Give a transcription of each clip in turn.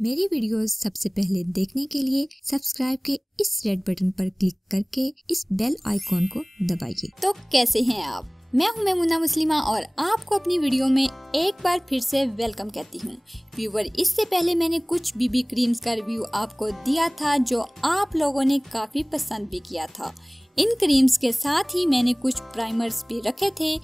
मेरी वीडियोस सबसे पहले देखने के लिए सब्सक्राइब के इस रेड बटन पर क्लिक करके इस बेल आइकॉन को दबाइए। तो कैसे हैं आप? मैं हूँ मेमुना मुस्लिमा और आपको अपनी वीडियो में एक बार फिर से वेलकम कहती हूँ। व्यूवर, इससे पहले मैंने कुछ बीबी क्रीम्स का रिव्यू आपको दिया था जो आप लोगों ने काफ़ी पसंद भी किया था। इन क्रीम्स के साथ ही मैंने कुछ प्राइमर्स भी रखे थे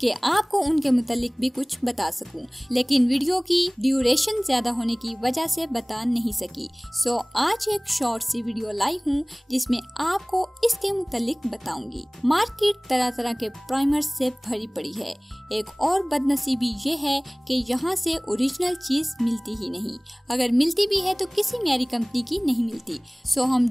कि आपको उनके मुतालिक भी कुछ बता सकूँ। लेकिन वीडियो की ड्यूरेशन ज़्यादा होने की वजह से बता नहीं सकी। सो आज एक शॉर्ट सी वीडियो लाई हूँ, जिसमें आपको इसके मुतालिक बताऊँगी। मार्केट तरह तरह के प्राइमर्स से भरी पड़ी है। एक और बदनसीबी ये है कि यहाँ से ओरिजिनल चीज़ मिलती ही नहीं। अगर मिलती भी है तो किसी मेरी कंपनी की नहीं मिलती। सो हम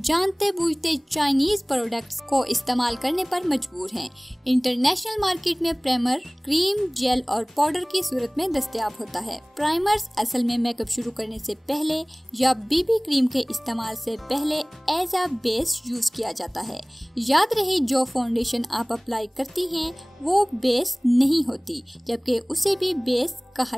जानते बूझते चाइनीज़ प्रोडक्ट्स को इस्तेमाल इस्तेमाल करने पर मजबूर हैं। इंटरनेशनल मार्केट में प्राइमर क्रीम, जेल और पाउडर की सूरत में दस्तियाब होता है। प्राइमर्स असल में मेकअप शुरू करने से पहले या बीबी क्रीम के इस्तेमाल से पहले एज आ बेस यूज़ किया जाता है। याद रहे, जो फाउंडेशन आप अप्लाई करती हैं, वो बेस नहीं होती, जबकि उसे भी बेस कहा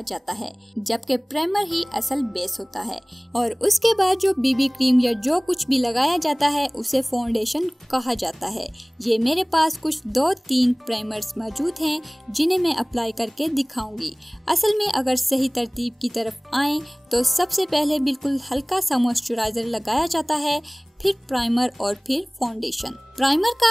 जाता है, जबकि प्राइमर ही असल बेस होता है। और उसके बाद जो बीबी क्रीम या जो कुछ भी लगाया जाता है, उसे फाउंडेशन कहा जाता है। ये मेरे पास कुछ दो तीन प्राइमर्स मौजूद हैं, जिन्हें मैं अप्लाई करके दिखाऊँगी। असल में अगर सही तरतीब की तरफ़ आए तो सबसे पहले बिल्कुल हल्का सा मॉइस्चराइजर लगाया जाता है फिर प्राइमर और फिर फाउंडेशन। प्राइमर का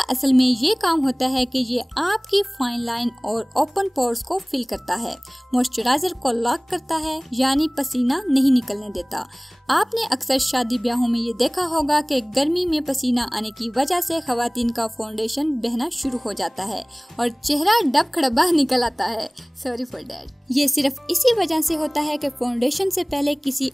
असल में ये काम होता है कि ये आपकी फाइन लाइन और ओपन पोर्स को फिल करता है। मॉइस्चराइजर को लॉक करता है, यानी पसीना नहीं निकलने देता। आपने अक्सर शादी ब्याहों में ये देखा होगा कि गर्मी में पसीना आने की वजह से खातन का फाउंडेशन बहना शुरू हो जाता है और चेहरा डब खड़बा निकल आता है। सॉरी फॉर डैट ये सिर्फ़ इसी वजह से होता है कि फाउंडेशन से पहले किसी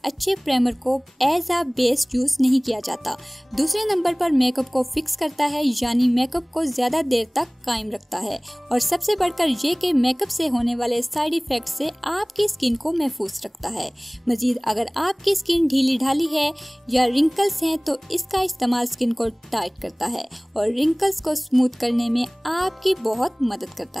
अच्छे प्राइमर को एज आ बेस यूज़ नहीं किया जाता। दूसरे नंबर पर मेकअप को फिक्स करता है, यानी मेकअप को ज़्यादा देर तक कायम रखता है। और सबसे बढ़कर ये कि मेकअप से होने वाले साइड इफ़ेक्ट से आपकी स्किन को महफूज रखता है। मजीद अगर आपकी स्किन ढीली ढाली है या रिंकल्स हैं तो इसका इस्तेमाल स्किन को टाइट करता है और रिंकल्स को स्मूथ करने में आपकी बहुत मदद करता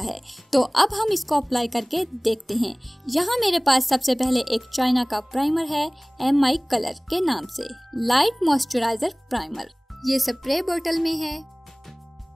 है। तो अब हम इसको अप्लाई करके देखते हैं। यहाँ मेरे पास सबसे पहले एक चाइना का प्राइमर है एम आई कलर के नाम से। लाइट मॉइस्चराइजर प्राइमर ये स्प्रे बोतल में है।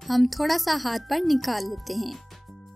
हम थोड़ा सा हाथ पर निकाल लेते हैं।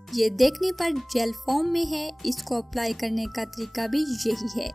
ये देखने पर जेल फॉर्म में है। इसको अप्लाई करने का तरीका भी यही है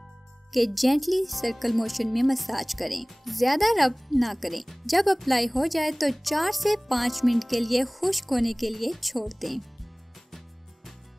कि जेंटली सर्कल मोशन में मसाज करें। ज़्यादा रब ना करें। जब अप्लाई हो जाए तो चार से पाँच मिनट के लिए खुश्क होने के लिए छोड़ दें।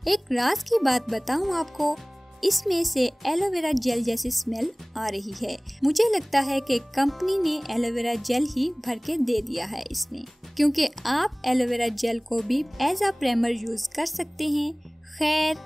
एक राज की बात बताऊँ आपको। इसमें से एलोवेरा जेल जैसी स्मेल आ रही है। मुझे लगता है कि कंपनी ने एलोवेरा जेल ही भर के दे दिया है इसमें क्योंकि आप एलोवेरा जेल को भी एज आ प्रेमर यूज़ कर सकते हैं। खैर,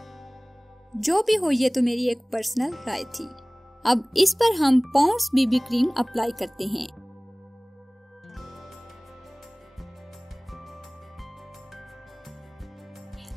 जो भी हो, ये तो मेरी एक पर्सनल राय थी। अब इस पर हम पॉन्ड्स बीबी क्रीम अप्लाई करते हैं।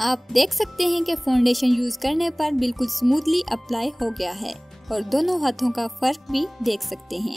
आप देख सकते हैं कि फाउंडेशन यूज़ करने पर बिल्कुल स्मूथली अप्लाई हो गया है और दोनों हाथों का फ़र्क भी देख सकते हैं।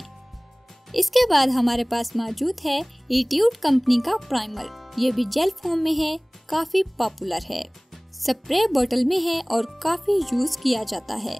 इसके बाद हमारे पास मौजूद है इट्यूट कंपनी का प्राइमर ये भी जेल फॉर्म में है, काफ़ी पॉपुलर है। स्प्रे बोतल में है और काफ़ी यूज़ किया जाता है।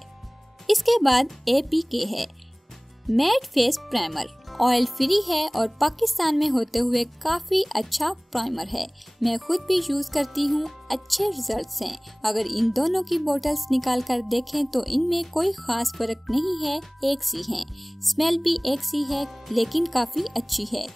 इसके बाद एपी के है। Matte face primer oil free है और पाकिस्तान में होते हुए काफ़ी अच्छा प्राइमर है। मैं खुद भी यूज़ करती हूँ, अच्छे रिजल्ट्स हैं। अगर इन दोनों की बोतल्स निकाल कर देखें तो इनमें कोई ख़ास फ़र्क नहीं है, एक सी है। स्मेल भी एक सी है, लेकिन काफ़ी अच्छी है।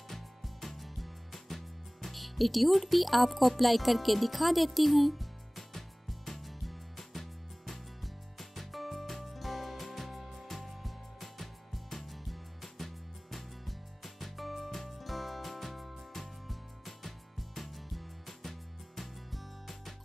इट्यूड भी आपको अप्लाई करके दिखा देती हूँ।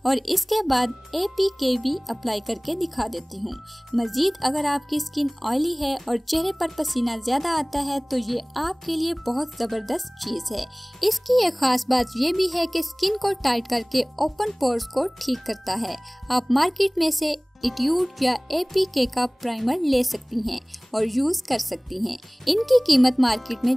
और इसके बाद ए पी के भी अप्लाई करके दिखा देती हूँ। मजीद अगर आपकी स्किन ऑयली है और चेहरे पर पसीना ज़्यादा आता है तो ये आपके लिए बहुत ज़बरदस्त चीज़ है। इसकी एक खास बात यह भी है कि स्किन को टाइट करके ओपन पोर्स को ठीक करता है। आप मार्केट में से इट्यूड या एपीके का प्राइमर ले सकती हैं और यूज़ कर सकती हैं। इनकी कीमत मार्केट में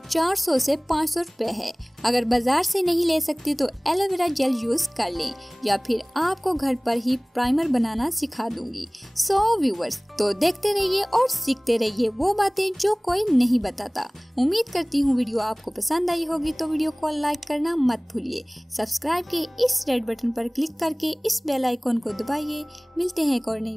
400 से 500 रुपए है। अगर बाज़ार से नहीं ले सकती तो एलोवेरा जेल यूज़ कर लें या फिर आपको घर पर ही प्राइमर बनाना सिखा दूँगी। सो व्यूवर्स तो देखते रहिए और सीखते रहिए वो बातें जो कोई नहीं बताता। उम्मीद करती हूँ वीडियो आपको पसंद आई होगी तो वीडियो को लाइक करना मत भूलिए। सब्सक्राइब के इस रेड बटन पर क्लिक करके इस बेल आइकॉन को दबाइए। मिलते हैं एक और नई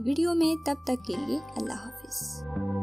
वीडियो में तब तक के लिए अल्लाह हाफिज़।